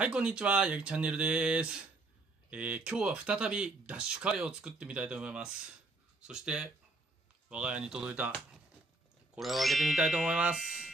はいこんにちはヤギチャンネルです、えー今日は再びダッシュカレーを作ってみたいと思います。そして我が家に届いたこれを開けてみたいと思います。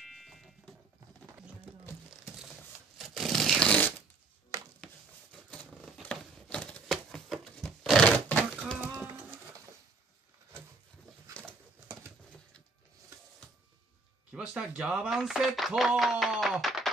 来ましたギャバンセット。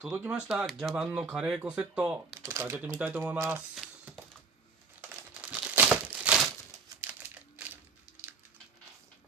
届きました。ギャバンのカレー粉セット。ちょっと開けてみたいと思います。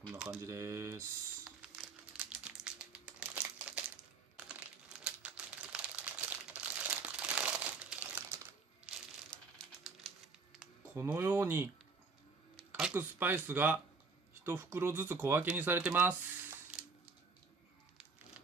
こんな感じです。このように各スパイスが1袋ずつ小分けにされてます。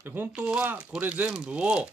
で本当はこれ全部を、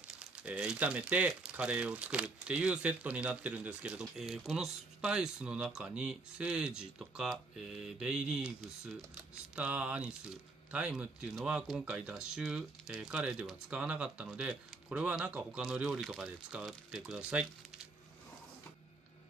えー炒めてカレーを作るっていうセットになってるんですけれど、えーこのスパイスの中にセージとか、えーベイリーグススターアニスタイムっていうのは今回ダッシュ、えーカレーでは使わなかったのでこれはなんか他の料理とかで使ってください。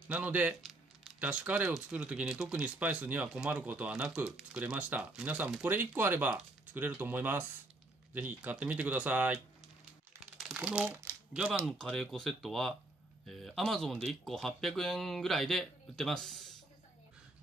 なのでダッシュカレーを作る時に特にスパイスには困ることはなく作れました。皆さんもこれ1個あれば作れると思います。ぜひ買ってみてください。このギャバンのカレー粉セットは、えー、Amazon で1個800円ぐらいで売ってます。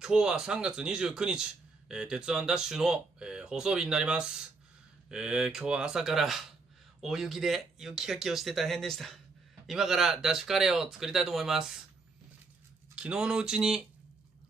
今日は3月29日、えー鉄腕ダッシュの、えー放送日になります、えー今日は朝から大雪で雪かきをして大変でした。今からダッシュカレーを作りたいと思います。昨日のうちに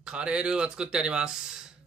カレールーは作ってあります。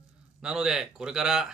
なのでこれから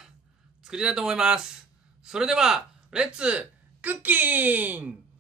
作りたいと思います。それではレッツクッキン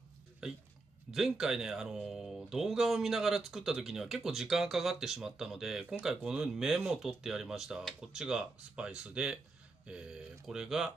前回ねあの動画を見ながら作った時には結構時間がかかってしまったので今回このようにメモを取ってやりました。こっちがスパイスで、えーこれが、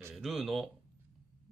えールーの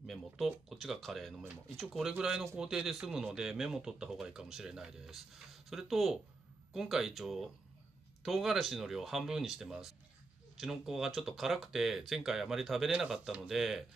メモとこっちがカレーのメモ。一応これぐらいの工程で済むのでメモ取った方がいいかもしれないです。それと今回一応唐辛子の量半分にしてます。うちの子がちょっと辛くて前回あまり食べれなかったので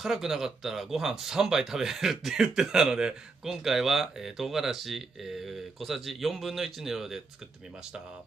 辛くなかったらご飯3杯食べれるって言ってたので今回は、えー唐辛子、えー小さじ4分の1の量で作ってみました。は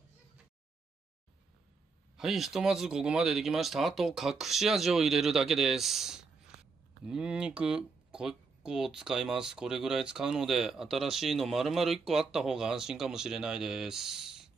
いひとまずここまでできました。あと隠し味を入れるだけです。にんにく結構使います。これぐらい使うので新しいの丸々1個あった方が安心かもしれないです。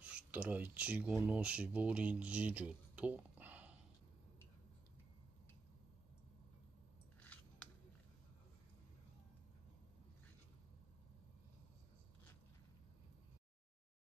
そしたらいちごの絞り汁と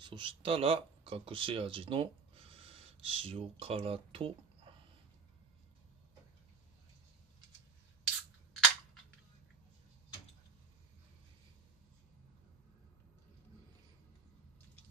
そしたら隠し味の塩辛と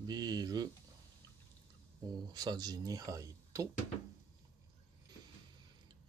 ビール大さじ2杯と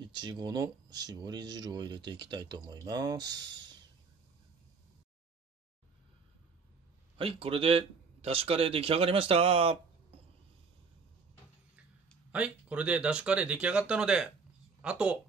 いちごの絞り汁を入れていきたいと思います。はいこれでダッシュカレー出来上がりました。はいこれでダッシュカレー出来上がったのであと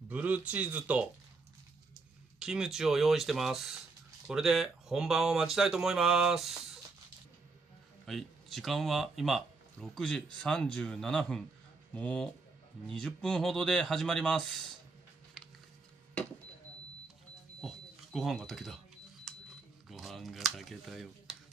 ブルーチーズとキムチを用意してます。これで本番を待ちたいと思います。はい時間は今6時37分。もう20分ほどで始まります。あご飯が炊けた。ご飯が炊けたよ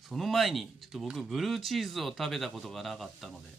その前にちょっと僕ブルーチーズを食べたことがなかったので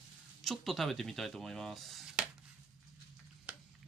ちょっと食べてみたいと思います。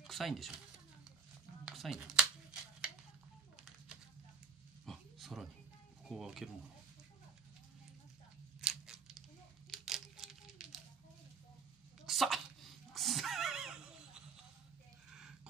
臭いんでしょ？臭いねあさらにここを開けるの。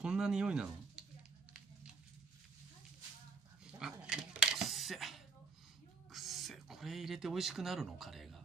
こんな匂いなのあくっせくっせこれ入れて美味しくなるの？カレーが。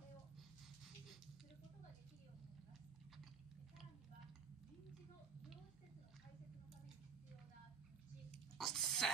くっせ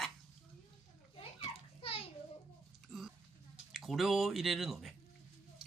これを入れるのね。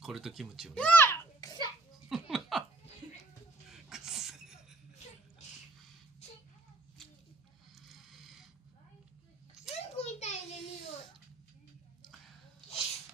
これとキムチをねくっせ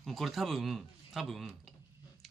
もうこれ多分多分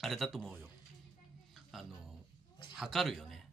あれだと思うよ。あの測るよね。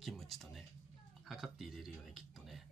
キムチとね。測って入れるよねきっとね。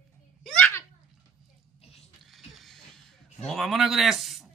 もう間もなくです。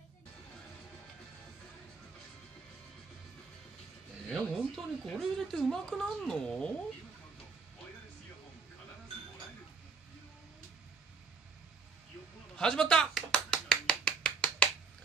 え本当にこれ入れてうまくなんの？始まった。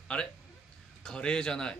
あれ？カレーじゃない。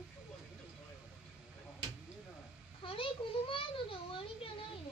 カレーこの前ので終わりじゃないの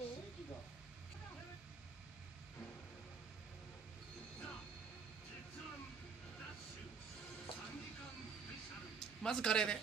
まずカレーで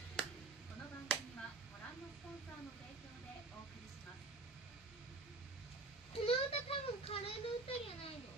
この番組はご覧のスポンサーの提供でお送りします。この歌多分カレーの歌じゃないの？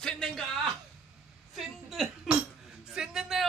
宣伝か宣伝宣伝だよ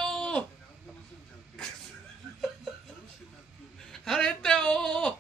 腹減ったよ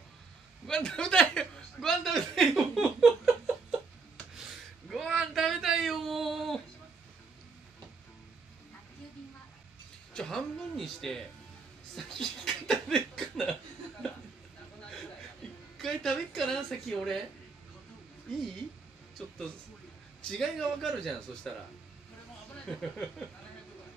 ご飯食べたいご飯食べたいよご飯食べたいよもう宅急便はちょ半分にして先一回食べっかな一回食べっかな先俺いい？ちょっと違いがわかるじゃんそしたら。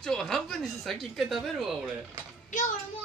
ちょ半分にして先一回食べるわ俺。いじゃあ俺も。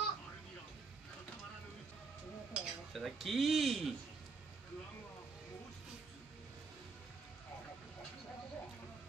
ただき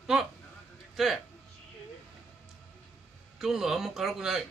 あ手。今日のあんま辛くない。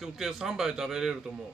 今日計3杯食べれると思う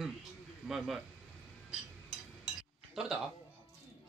うん。うまいうまい。食べた？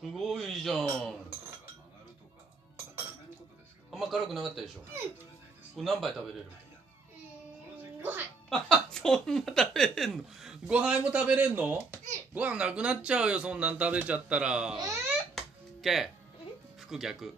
すごいじゃん。あんま辛くなかったでしょ？これ何杯食べれる？うーん。ご飯。あ そんな食べれんの？ご飯も食べれんの？ご飯なくなっちゃうよそんなん食べちゃったら。け服逆。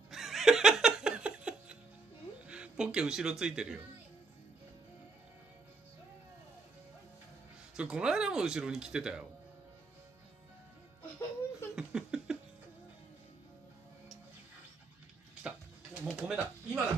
ポッケ後ろついてるよそれこの間も後ろに来てたよ。来た。もう米だ。今だ。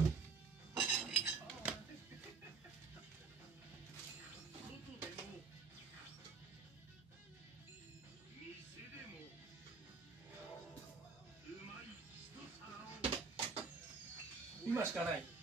今しかない。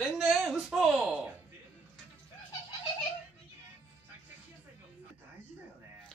宣伝嘘。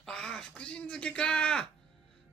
ああ福神漬けか。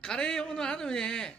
カレー用のあるね。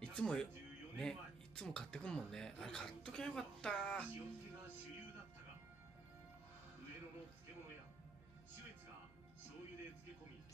いつもねいつも買ってくんもんね。あれ買っときゃよかった。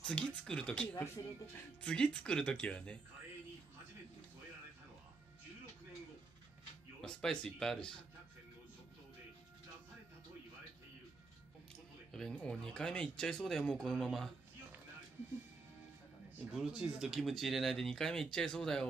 次作るとき次作るときはね、スパイスいっぱいあるし。やべもう2回目いっちゃいそうだよもうこのまま。ブルーチーズとキムチ入れないで2回目いっちゃいそうだよ。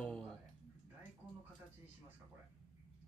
大根の形にしますかこれ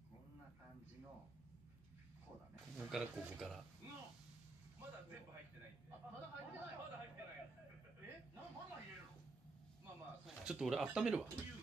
こんな感じのこうだねここからここから。ちょっと俺温めるわあヒング嘘でしょあるよヒングヒングあるよ買ってたよ 10g 俺聞い。たことないなキムチも聞いたことないけどカレーにチーズはね愛されてるそ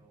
う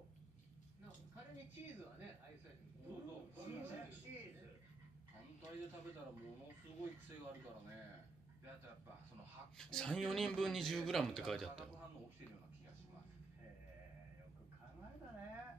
そうチーズチーズ単体で食べたらものすごい癖があるからねであとやっぱその発酵34人分に 10g って書いてあったよ化学反応起きてるような気がしますへえよく考えたね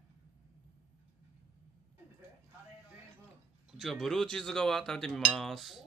こっちがブルーチーズ側食べてみます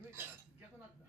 上から逆になった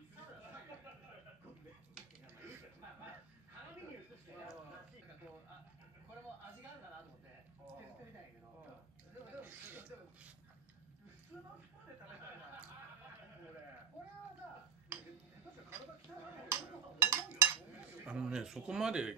あのねそこまで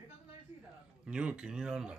匂い気にならない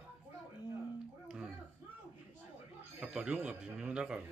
うん。やっぱ量が微妙だからか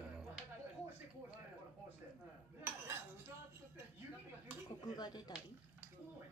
コクが出たり。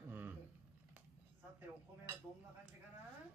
なうん。さてお米はどんな感じかない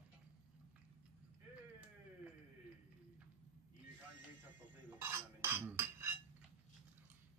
い感じでちょっと水分少なめにうん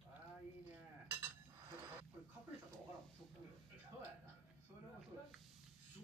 ああいいねちょっとこれ隠れたとわからんそこそうやなそれもそうやそこに両端にルーをあ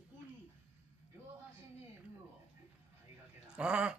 いがけだあああ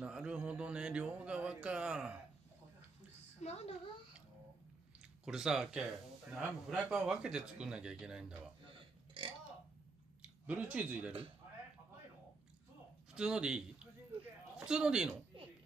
なるほどね。両側か。まだ？これさけなんフライパン分けて作んなきゃいけないんだわ。ブルーチーズ入れる？普通のでいい？普通のでいいの？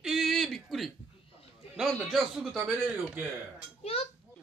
えー、びっくり。なんだじゃあすぐ食べれるよけ。っ。て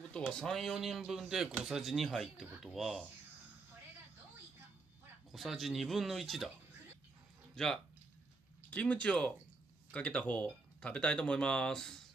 ことは34人分で小さじ2杯ってことは。小さじ2分の1だ。じゃあキムチをかけた方食べたいと思います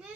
ね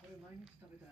これ毎日食べたい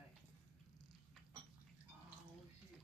ああ美味しい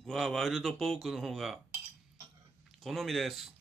僕はワイルドポークの方が好みです。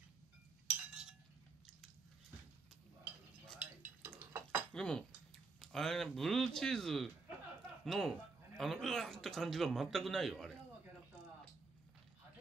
でもあれねブルーチーズのあのうわーって感じは全くないよあれ。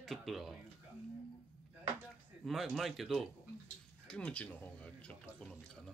ちょっとだうまいうまいけどキムチの方がちょっと好みかな。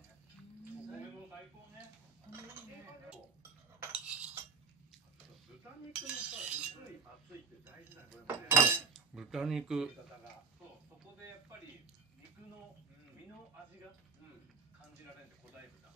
豚肉のさ薄い厚いって大事なこれもね豚肉。そうそこでやっぱり肉の身の味が感じられるんで古代豚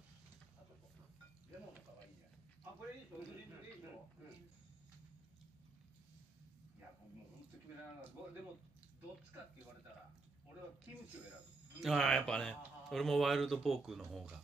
あとレモンの皮いいね。あこれいいとグリーンでいいのいや僕もう本当決められなかった僕でもどっちかって言われたら俺はキムチを選ぶ。ああやっぱね。俺もワイルドポークの方が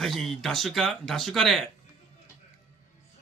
はいダッシュカダッシュカレ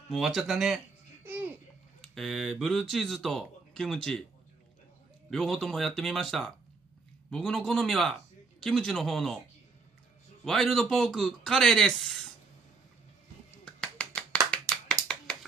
ー。もう終わっちゃったね。えーブルーチーズとキムチ。両方ともやってみました。僕の好みはキムチの方のワイルドポークカレーです。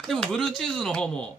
でもブルーチーズの方も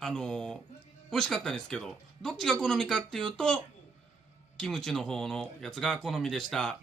あのー美味しかったんですけどどっちが好みかっていうとキムチの方のやつが好みでした。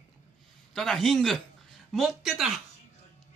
ただヒング持ってた。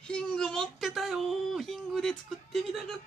ヒング持ってたよ。ヒングで作ってみたかっ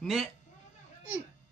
た。ね。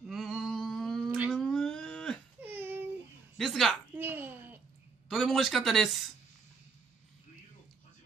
うーん。ですがねとても美味しかったです。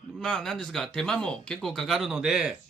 まあなんですが手間も結構かかるので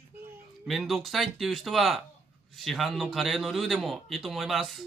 面倒くさいっていう人は市販のカレーのルーでもいいと思います。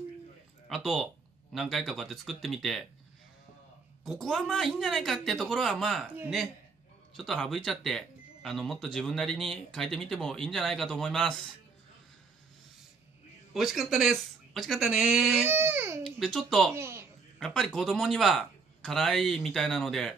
あと何回かこうやって作ってみてここはまあいいんじゃないかってところはまあね。ちょっと省いちゃってあのもっと自分なりに変えてみてもいいんじゃないかと思います。美味しかったです。美味しかったね。でちょっとね。やっぱり子供には辛いみたいなので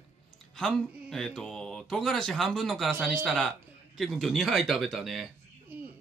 半えっ、と唐辛子半分の辛さにしたら結構今日2杯食べたね。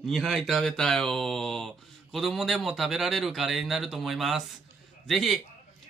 2杯食べたよ。子供でも食べられるカレーになると思います。ぜひ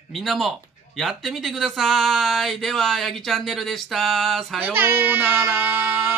みんなもやってみてください。ではヤギチャンネルでした。さようなら。